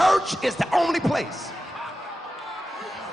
church is the only place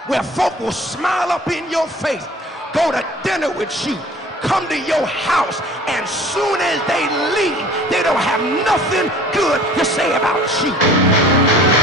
where folk will smile up in your face, go to dinner with you, come to your house, and soon as they leave, they don't have nothing good to say about you.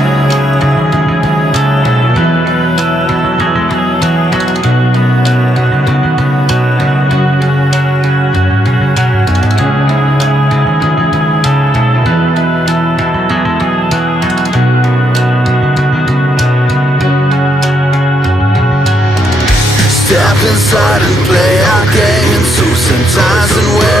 step inside and play our game. Two sometimes and where.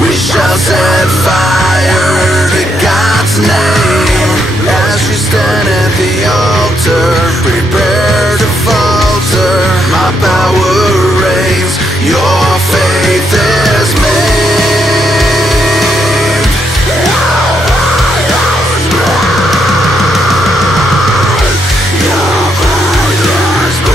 We shall set fire to God's name.